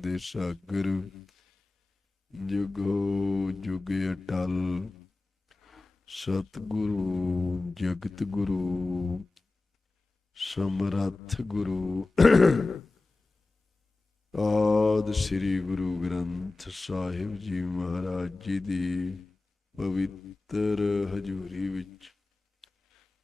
ਦੇ ਸਾਗਰ ਜੁਗੋ ਜੁਗ ਅਟਲ, ਸਤਿਗੁਰੂ, ਜਗਤ ਗੁਰੂ, ਸਮਰੱਥ ਗੁਰੂ। ਆਦ ਸ੍ਰੀ ਗੁਰੂ ਗ੍ਰੰਥ ਸਾਹਿਬ ਜੀ ਮਹਾਰਾਜ ਜੀ ਦੀ ਪਵਿੱਤਰ ਹਜ਼ੂਰੀ ਵਿੱਚ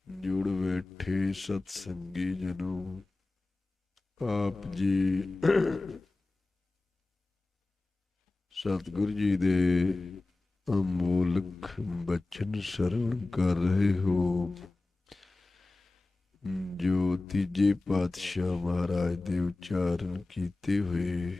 ਜੁੜ ਬੈਠੇ ਸਤ ਸੰਗੀ ਜਨੋ। ਆਪ ਜੀ ਸਤਿਗੁਰੂ ਜੀ ਦੇ ਅਮੋਲਕ ਬਚਨ ਸਰਵਣ ਕਰ ਰਹੇ ਹੋ। ਜੋ ਤੀਜੇ ਪਾਤਸ਼ਾਹ ਮਹਾਰਾਜ ਦੇ ਉਚਾਰਨ ਕੀਤੇ ਹੋਏ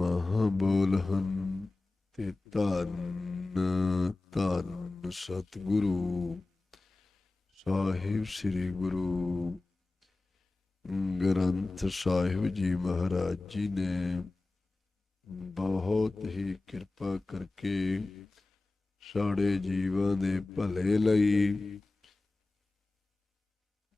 ਮਹਾ ਬੋਲ ਹਨ ਤੇ ਧੰਨ ਧੰਨ ਸਤਿਗੁਰੂ ਸਾਹਿਬ ਸ੍ਰੀ ਗੁਰੂ ਗ੍ਰੰਥ ਸਾਹਿਬ ਜੀ ਮਹਾਰਾਜ ਜੀ ਨੇ ਬਹੁਤ ਹੀ ਕਿਰਪਾ ਕਰਕੇ ਸਾਡੇ ਜੀਵਾਂ ਦੇ ਭਲੇ ਲਈ,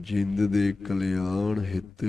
ਜਿੰਦ ਦੇ ਕਲਿਆਣ ਹਿਤ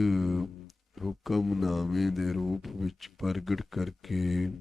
ਹੁਕਮਨਾਮੇ ਦੇ ਰੂਪ ਵਿੱਚ ਪ੍ਰਗਟ ਕਰਕੇ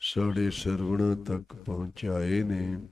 ਸਾਡੇ ਸਰਵਣਾ ਤੱਕ ਪਹੁੰਚਾਏ ਨੇ।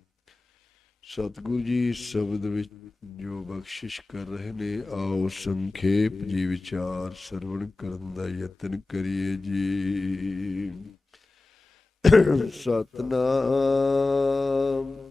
ਸਤਿਗੁਰੂ ਜੀ, ਸ਼ਬਦ ਵਿੱਚ ਜੋ ਬਖਸ਼ਿਸ਼ ਕਰ ਰਹੇ ਨੇ, ਆਓ ਸੰਖੇਪ ਜੀ ਵਿਚਾਰ ਸਰਵਣ ਕਰਨ ਦਾ ਯਤਨ ਕਰੀਏ ਜੀ। ਸਤਨਾਮ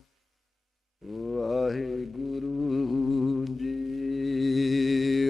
ਵਾਹਿਗੁਰੂ ਜੀ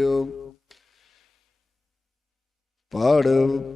ਪੜ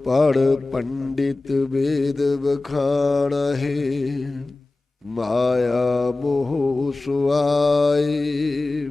ਪੜ ਪੰਡਿਤ ਵੇਦ ਬਖਾਣ ਹੈ। ਮਾਇਆ ਮੋਹ ਸੁਆਈ,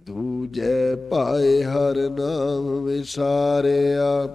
ਦੂਜੇ ਪਾਏ ਹਰ ਨਾਮ ਵਿਸਾਰਿਆ,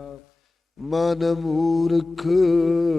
ਮਨ ਮੂਰਖ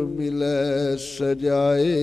ਮਿਲੈ ਸਜਾਏ।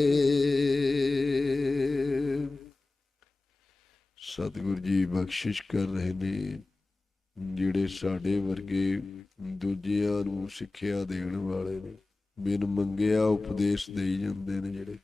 ਸਤਿਗੁਰੂ ਜੀ ਬਖਸ਼ਿਸ਼ ਕਰ ਰਹੇ ਨੇ, ਜਿਹੜੇ ਸਾਡੇ ਵਰਗੇ ਦੂਜਿਆਂ ਨੂੰ ਸਿੱਖਿਆ ਦੇਣ ਵਾਲੇ ਨੇ, ਬਿਨ ਮੰਗਿਆ ਉਪਦੇਸ਼ ਦੇਈ ਜਾਂਦੇ ਨੇ ਜਿਹੜੇ।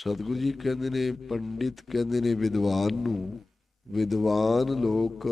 ਸਤਿਗੁਰੂ ਜੀ ਕਹਿੰਦੇ ਨੇ, ਪੰਡਿਤ ਕਹਿੰਦੇ ਨੇ, ਵਿਦਵਾਨ ਨੂੰ, ਵਿਦਵਾਨ ਲੋਕ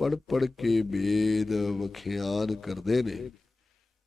ਪੜ ਪੜ ਕੇ ਵੇਦ ਵਖਿਆਨ ਕਰਦੇ ਨੇ।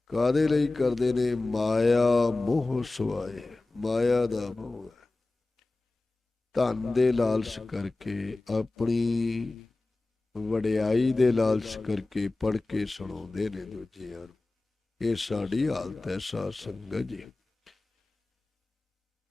ਕਾਦੇ ਲਈ ਕਰਦੇ ਨੇ? ਮਾਇਆ ਮੋਹ ਸਵਾਏ ਮਾਇਆ ਦਾ ਮੋਹ ਹੈ। ਧਨ ਦੇ ਲਾਲਚ ਕਰਕੇ, ਆਪਣੀ ਵਡਿਆਈ ਦੇ ਲਾਲਚ ਕਰਕੇ ਪੜ ਕੇ ਸੁਣਾਉਂਦੇ ਨੇ ਦੂਜਿਆਂ ਨੂੰ। ਇਹ ਸਾਡੀ ਹਾਲਤ ਹੈ, ਸਾਧ ਸੰਗਤ ਜੀ।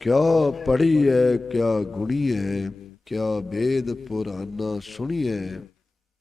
ਕਿਆ ਪੜੀ ਹੈ ਕਿਆ ਗੁਣੀ ਹੈ ਕਿਆ ਵੇਦ ਪੁਰਾਨਾ ਸੁਣੀਐ।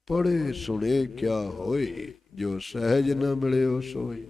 ਪੜੇ ਸੁਣੇ ਕਿਆ ਹੋਏ, ਜੋ ਸਹਿਜ ਨ ਮਿਲਿਓ ਸੋਈ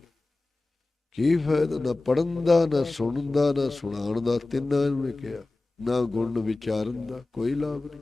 ਕੀ ਫਾਇਦਾ ਨਾ ਪੜਨ ਦਾ ਨਾ ਸੁਣਨ ਦਾ ਨਾ ਸੁਣਾਉਣ ਦਾ ਤਿੰਨਾਂ ਨੂੰ ਕਿਹਾ। ਨਾ ਗੁਣ ਵਿਚਾਰਨ ਦਾ ਕੋਈ ਲਾਭ ਨਹੀਂ।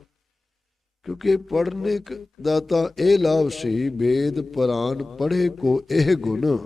ਕਿਉਂਕਿ ਪੜਨੇ ਦਾ ਤਾਂ ਇਹ ਲਾਭ ਸੀ, ਵੇਦ ਪੁਰਾਨ ਪੜ੍ਹੇ ਕੋ ਇਹ ਗੁਣ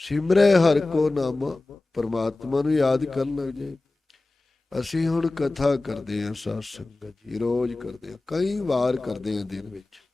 ਸਿਮਰੈ ਹਰ ਕੋ ਨਾਮ, ਪਰਮਾਤਮਾ ਨੂੰ ਯਾਦ ਕਰਨ ਲੱਗ ਜਾਏ ਅਸੀਂ ਹੁਣ ਕਥਾ ਕਰਦੇ ਹਾਂ, ਸਾਧ ਸੰਗਤ ਜੀ, ਰੋਜ਼ ਕਰਦੇ ਹਾਂ, ਕਈ ਵਾਰ ਕਰਦੇ ਹਾਂ ਦਿਨ ਵਿੱਚ।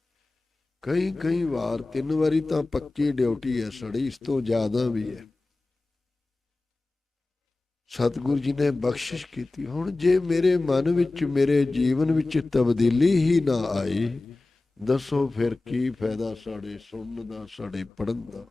ਕਈ ਕਈ ਵਾਰ, ਤਿੰਨ ਵਾਰੀ ਤਾਂ ਪੱਕੀ ਡਿਊਟੀ ਹੈ ਸੜੀ ਇਸ ਤੋਂ ਜ਼ਿਆਦਾ ਵੀ ਹੈ। ਸਤਿਗੁਰੂ ਜੀ ਨੇ ਬਖਸ਼ਿਸ਼ ਕੀਤੀ, ਹੁਣ ਜੇ ਮੇਰੇ ਮਨ ਵਿੱਚ, ਮੇਰੇ ਜੀਵਨ ਵਿੱਚ ਤਬਦੀਲੀ ਹੀ ਨਾ ਆਈ, ਦੱਸੋ ਫਿਰ ਕੀ ਫਾਇਦਾ ਸਾਡੇ ਸੁਣਨ ਦਾ, ਸਾਡੇ ਪੜਨ ਦਾ।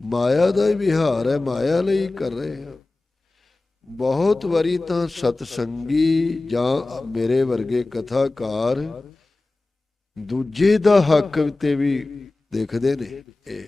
ਮਾਇਆ ਦਾ ਹੀ ਵਿਹਾਰ ਹੈ, ਮਾਇਆ ਲਈ ਕਰ ਰਹੇ ਹਾਂ। ਬਹੁਤ ਵਾਰੀ ਤਾਂ ਸਤਸੰਗੀ ਜਾਂ ਮੇਰੇ ਵਰਗੇ ਕਥਾਕਾਰ ਦੂਜੇ ਦਾ ਹੱਕ ਤੇ ਵੀ ਦੇਖਦੇ ਨੇ, ਇਹ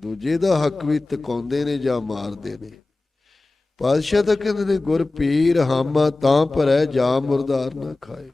ਦੂਜੇ ਦਾ ਹੱਕ ਵੀ ਤਕਾਉਂਦੇ ਨੇ ਜਾਂ ਮਾਰਦੇ ਨੇ। ਪਾਤਸ਼ਾਹ ਤਾਂ ਕਹਿੰਦੇ ਨੇ, ਗੁਰ ਪੀਰ ਹਾਮਾ ਤਾਂ ਭਰੈ, ਜਾਂ ਮੁਰਦਾਰ ਨਾ ਖਾਏ।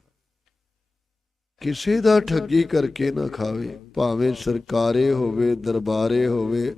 ਕਿਸੇ ਦਾ ਠੱਗੀ ਕਰਕੇ ਨਾ ਖਾਵੇ, ਭਾਵੇਂ ਸਰਕਾਰੇ ਹੋਵੇ, ਦਰਬਾਰੇ ਹੋਵੇ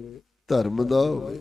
ਧਰਮ ਦਾ ਹੋਵੇ,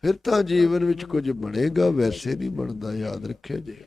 ਫਿਰ ਤਾਂ ਜੀਵਨ ਵਿੱਚ ਕੁਝ ਬਣੇਗਾ, ਵੈਸੇ ਨਹੀਂ ਬਣਦਾ, ਯਾਦ ਰੱਖਿਆ ਜੇ।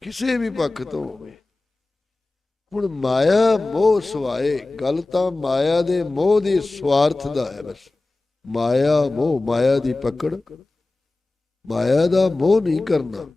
ਕਿਸੇ ਵੀ ਪੱਖ ਤੋਂ ਹੋਵੇ। ਹੁਣ ਮਾਇਆ ਮੋਹ ਸਵਾਏ ਗੱਲ ਤਾਂ ਮਾਇਆ ਦੇ ਮੋਹ ਦੀ ਸਵਾਰਥ ਦਾ ਹੈ ਬਸ। ਮਾਇਆ ਮੋਹ, ਮਾਇਆ ਦੀ ਪਕੜ। ਮਾਇਆ ਦਾ ਮੋਹ ਨਹੀਂ ਕਰਨਾ।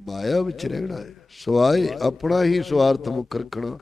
ਮਾਇਆ ਵਿੱਚ ਰਹਿਣਾ ਹੈ। ਸਵਾਏ ਆਪਣਾ ਹੀ ਸਵਾਰਥ ਮੁੱਖ ਰੱਖਣਾ।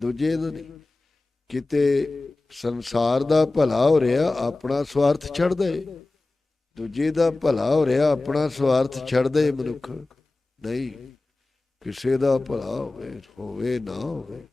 ਦੂਜੇ ਦਾ ਨਹੀਂ ਕਿਤੇ ਸੰਸਾਰ ਦਾ ਭਲਾ ਹੋ ਰਿਹਾ, ਆਪਣਾ ਸਵਾਰਥ ਛੱਡ ਦੇ। ਦੂਜੇ ਦਾ ਭਲਾ ਹੋ ਰਿਹਾ, ਆਪਣਾ ਸਵਾਰਥ ਛੱਡ ਦੇ ਮਨੁੱਖ। ਨਹੀਂ, ਕਿਸੇ ਦਾ ਭਲਾ ਹੋਵੇ ਹੋਵੇ ਨਾ ਹੋਵੇ।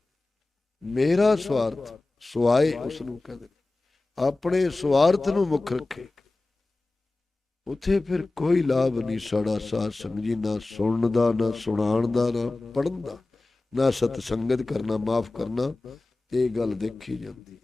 ਮੇਰਾ ਸਵਾਰਥ ਸੁਆਏ ਉਸ ਨੂੰ ਕਹਿੰਦੇ ਆਪਣੇ ਸਵਾਰਥ ਨੂੰ ਮੁੱਖ ਰੱਖੇ। ਉਥੇ ਫਿਰ ਕੋਈ ਲਾਭ ਨਹੀਂ ਸਾਡਾ ਸਾਧ ਸੰਗ ਜੀ ਨਾ ਸੁਣਨ ਦਾ, ਨਾ ਸੁਣਾਉਣ ਦਾ, ਨਾ ਪੜਨ ਦਾ, ਨਾ ਸਤ ਸੰਗਤ ਕਰਨਾ, ਮਾਫ ਕਰਨਾ, ਇਹ ਗੱਲ ਦੇਖੀ ਜਾਂਦੀ।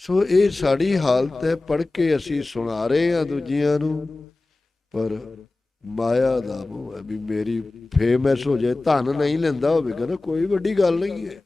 ਸੋ ਇਹ ਸਾਡੀ ਹਾਲਤ ਹੈ ਪੜ ਕੇ ਅਸੀਂ ਸੁਣਾ ਰਹੇ ਹਾਂ ਦੂਜਿਆਂ ਨੂੰ, ਪਰ ਮਾਇਆ ਦਾ ਮੋਹ ਹੈ ਵੀ ਮੇਰੀ ਫੇਮਸ ਹੋ ਜਾਏ, ਧਨ ਨਹੀਂ ਲੈਂਦਾ ਹੋਵੇਗਾ ਨਾ ਕੋਈ ਵੱਡੀ ਗੱਲ ਨਹੀਂ ਹੈ।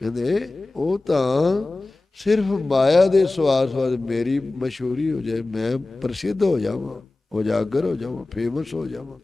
ਕਹਿੰਦੇ, ਉਹ ਤਾਂ ਸਿਰਫ ਮਾਇਆ ਦੇ ਸਵਾਸ ਵਾਦ ਮੇਰੀ ਮਸ਼ਹੂਰੀ ਹੋ ਜਾਏ, ਮੈਂ ਪ੍ਰਸਿੱਧ ਹੋ ਜਾਵਾਂ, ਉਜਾਗਰ ਹੋ ਜਾਵਾਂ ਫੇਮਸ ਹੋ ਜਾਵਾਂ,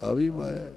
ਆ ਵੀ ਮਾਇਆ ਹੈ।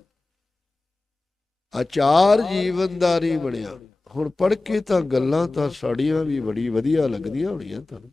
ਆਚਾਰ ਜੀਵਨ ਦਾ ਨਹੀਂ ਬਣਿਆ। ਹੁਣ ਪੜ ਕੇ ਤਾਂ ਗੱਲਾਂ ਤਾਂ ਸਾੜੀਆਂ ਵੀ ਬੜੀ ਵਧੀਆ ਲੱਗਦੀਆਂ ਹੋਣੀਆਂ ਤੁਹਾਨੂੰ।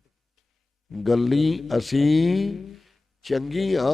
ਗੱਲੀ ਅਸੀਂ ਚੰਗੀਆਂ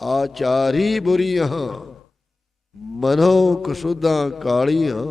ਆਚਾਰੀ ਬੁਰੀਆਂ ਮਨੋ ਕਸੁਦਾ ਕਾਲੀਆਂ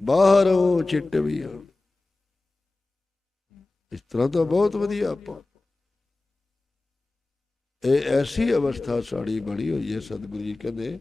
ਬਾਹਰੋਂ ਚਿੱਟਵੀਆਂ ਇਸ ਤਰ੍ਹਾਂ ਤਾਂ ਬਹੁਤ ਵਧੀਆ ਆਪਾਂ। ਇਹ ਐਸੀ ਅਵਸਥਾ ਸਾਡੀ ਬਣੀ ਹੋਈ ਹੈ, ਸਤਿਗੁਰੂ ਜੀ ਕਹਿੰਦੇ,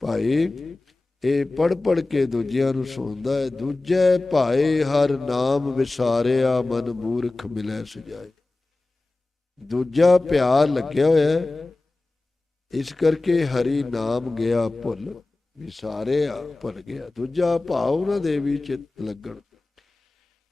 ਭਾਈ ਇਹ ਪੜ ਪੜ ਕੇ ਦੂਜਿਆਂ ਨੂੰ ਸੁਣਦਾ ਹੈ, ਦੂਜੇ ਭਾਏ ਹਰ ਨਾਮ ਵਿਸਾਰਿਆ, ਮਨ ਮੂਰਖ ਮਿਲੈ ਸਜਾਏ। ਦੂਜਾ ਪਿਆਰ ਲੱਗਿਆ ਹੋਇਆ ਇਸ ਕਰਕੇ ਹਰੀ ਨਾਮ ਗਿਆ ਭੁੱਲ, ਵਿਸਾਰਿਆ ਭੁੱਲ ਗਿਆ। ਦੂਜਾ ਭਾਵ ਉਹਨਾਂ ਦੇ ਵੀ ਚਿਤ ਲੱਗਣ।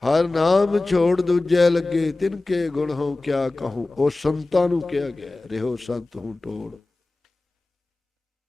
ਹਰ ਨਾਮ ਛੋੜ ਦੂਜੇ ਲੱਗੇ, ਤਿਨ ਕੇ ਗੁਣ ਹੋ ਕਿਆ ਕਹੂੰ? ਉਹ ਸੰਤਾਂ ਨੂੰ ਕਿਹਾ ਗਿਆ, ਰਹੋ ਸੰਤ ਹੂੰ ਟੋੜ।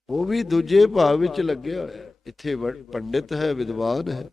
ਉਹ ਵੀ ਦੂਜੇ ਭਾਵ ਵਿੱਚ ਲੱਗਿਆ ਹੋਇਆ ਇੱਥੇ ਪੰਡਿਤ ਹੈ, ਵਿਦਵਾਨ ਹੈ।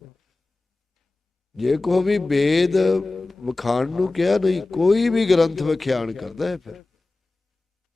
ਜੇ ਕੋ ਵੀ ਵੇਦ ਵਿਖਾਣ ਨੂੰ ਕਿਹਾ ਨਹੀਂ, ਕੋਈ ਵੀ ਗ੍ਰੰਥ ਵਿਖਿਆਣ ਕਰਦਾ ਹੈ ਫਿਰ।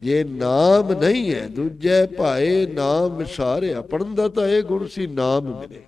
ਜੇ ਨਾਮ ਨਹੀਂ ਹੈ, ਦੂਜੇ ਭਾਏ ਨਾਮ ਵਿਸਾਰਿਆ ਪੜਨ ਦਾ ਤਾਂ ਇਹ ਗੁਣ ਸੀ, ਨਾਮ ਮਿਲੇ।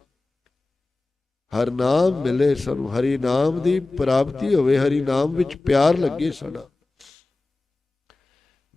ਹਰ ਨਾਮ ਮਿਲੇ ਸਾਨੂੰ, ਹਰੀ ਨਾਮ ਦੀ ਪ੍ਰਾਪਤੀ ਹੋਵੇ, ਹਰੀ ਨਾਮ ਵਿੱਚ ਪਿਆਰ ਲੱਗੇ ਸਾਡਾ।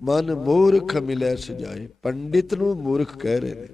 ਮਨ ਮੂਰਖ ਮਿਲੇ ਸਜਾਏ, ਪੰਡਿਤ ਨੂੰ ਮੂਰਖ ਕਹਿ ਰਹੇ ਨੇ।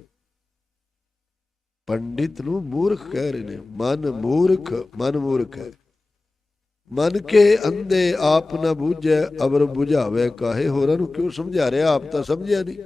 ਪੰਡਿਤ ਨੂੰ ਮੂਰਖ ਕਹਿ ਰਹੇ ਨੇ। ਮਨ ਮੂਰਖ ਮਨ ਮੂਰਖ ਹੈ। ਮਨ ਕੇ ਅੰਧੇ ਆਪ ਨਾ ਬੂਝੈ, ਅਵਰ 부ਝਾਵੇ ਕਾਹੇ। ਹੋਰਾਂ ਨੂੰ ਕਿਉਂ ਸਮਝਾ ਰਿਹਾ? ਆਪ ਤਾਂ ਸਮਝਿਆ ਨਹੀਂ।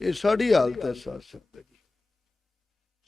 ਇਹ ਸਾਡੀ ਹਾਲਤ ਹੈ ਸਾਧ ਸੰਗਤ ਜੀ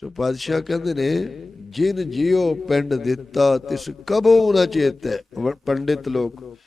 ਸੋ ਪਾਤਸ਼ਾਹ ਕਹਿੰਦੇ ਨੇ, ਜਿਨ ਜਿਉ ਪਿੰਡ ਦਿੱਤਾ, ਤਿਸ ਕਬੋ ਨਾ ਚੇਤੈ। ਵ- ਪੰਡਿਤ ਲੋਕ,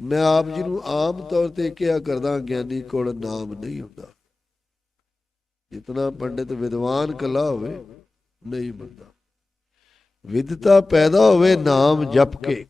ਮੈਂ ਆਪ ਜੀ ਨੂੰ ਆਮ ਤੌਰ ਤੇ ਕਿਹਾ ਕਰਦਾ, ਗਿਆਨੀ ਕੋਲ ਨਾਮ ਨਹੀਂ ਹੁੰਦਾ। ਜਿਤਨਾ ਪੰਡਿਤ ਵਿਦਵਾਨ ਕਲਾ ਹੋਵੇ, ਨਹੀਂ ਬੰਦਾ ਵਿਦਤਾ ਪੈਦਾ ਹੋਵੇ, ਨਾਮ ਜਪ ਕੇ।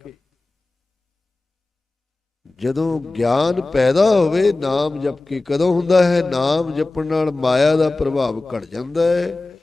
ਜਦੋਂ ਗਿਆਨ ਪੈਦਾ ਹੋਵੇ, ਨਾਮ ਜਪ ਕੇ। ਕਦੋਂ ਹੁੰਦਾ ਹੈ? ਨਾਮ ਜਪਣ ਨਾਲ ਮਾਇਆ ਦਾ ਪ੍ਰਭਾਵ ਘਟ ਜਾਂਦਾ ਹੈ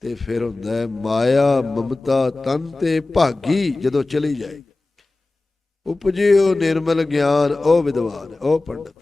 ਤੇ ਫਿਰ ਹੁੰਦਾ ਹੈ, ਮਾਇਆ, ਮਮਤਾ, ਤਨ ਤੇ ਭਾਗੀ ਜਦੋਂ ਚਲੀ ਜਾਏ। ਉਪਜਿਓ ਨਿਰਮਲ ਗਿਆਨ, ਉਹ ਵਿਦਵਾਨ, ਉਹ ਪੰਡਤ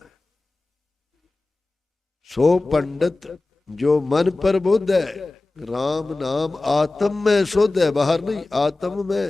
ਸੋ ਪੰਡਤ ਜੋ ਮਨ ਪਰ ਬੁੱਧ ਹੈ RAM ਨਾਮ ਆਤਮ ਮੈਂ ਸੁਧ ਹੈ ਬਾਹਰ ਨਹੀਂ ਆਤਮ ਮੈਂ।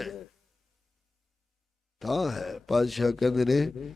ਤਾਂ ਹੈ ਪਾਤਸ਼ਾਹ ਕਹਿੰਦੇ ਨੇ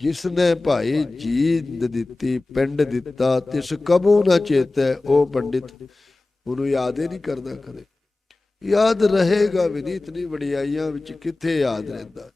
ਜਿਸ ਨੇ ਭਾਈ ਜੀਤ ਦਿੱਤੀ, ਪਿੰਡ ਦਿੱਤਾ, ਤਿਸ ਕਬੂ ਨਾ ਚੇਤੈ, ਉਹ ਪੰਡਿਤ। ਉਹਨੂੰ ਯਾਦ ਹੀ ਨਹੀਂ ਕਰਦਾ ਕਦੇ। ਯਾਦ ਰਹੇਗਾ ਵਿਨੀਤ ਨਹੀਂ, ਵਡਿਆਈਆਂ ਵਿੱਚ ਕਿੱਥੇ ਯਾਦ ਰਹਿੰਦਾ।